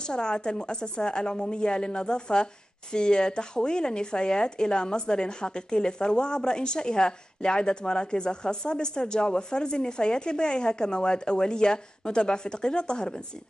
شرعت المؤسسة العمومية للنظافة في تحويل النفايات إلى مصدر حقيقي للثروة عبر إنشائها لعدة مراكز خاصة باسترجاع وفرز النفايات لبيعها كمواد أولية. نتابع في تقرير طاهر بنزين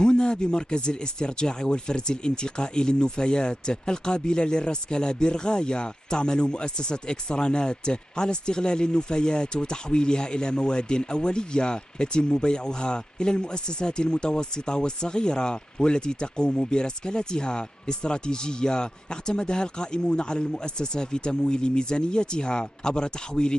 هنا بمركز الاسترجاع والفرز الانتقائي للنفايات القابلة للرسكلة برغاية تعمل مؤسسة إكسترانات على استغلال النفايات وتحويلها إلى مواد أولية يتم بيعها إلى المؤسسات المتوسطة والصغيرة والتي تقوم برسكلتها. استراتيجية اعتمدها القائمون على المؤسسة في تمويل ميزانيتها عبر تحويل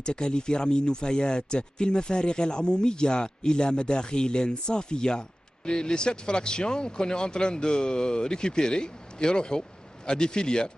تكاليف رمي النفايات في المفارغ العمومية إلى مداخيل صافية. Les, sept fractions qu'on est en train de récupérer يروحوا à des filières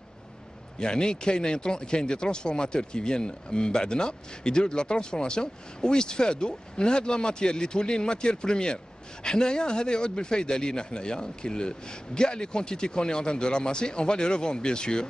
يعني كاين كاين دي ترانسفورماتور كي فيان من بعدنا يديروا دو لا ترانسفورماسيون ويستفادوا من هاد لا ماتيير اللي تولي ماتيير بريمير حنايا هذا يعود بالفايده لينا حنايا كي كاع لي كونتيتي كوني اون تران دو راماسي اون فالي ريفوند بيان سور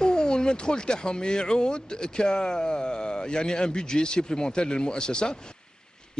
والمدخول تاعهم يعود ك يعني ان بيدجي سيبليمونتير للمؤسسه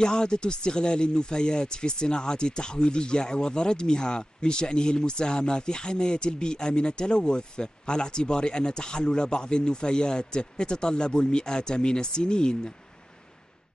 إعادة استغلال النفايات في الصناعات التحويلية عوض ردمها من شأنه المساهمة في حماية البيئة من التلوث على اعتبار أن تحلل بعض النفايات يتطلب المئات من السنين.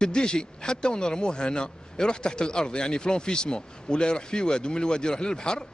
ال déchet حتى ونرموه هنا يروح تحت الأرض يعني في l'enfouissement ولا يروح في واد ومن الواد يروح للبحر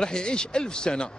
راح يعيش ألف سنة.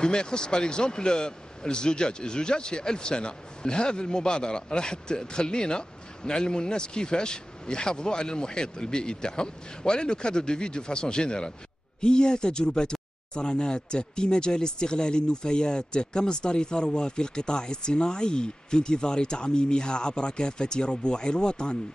فيما يخص par exemple الزجاج. الزجاج هي ألف سنة. هذه المبادرة راح تخلينا نعلموا الناس كيفاش يحافظوا على المحيط البيئي تاعهم وعلى le cadre de vie de façon générale. هي تجربة صرانات في مجال استغلال النفايات كمصدر ثروة في القطاع الصناعي في انتظار تعميمها عبر كافة ربوع الوطن.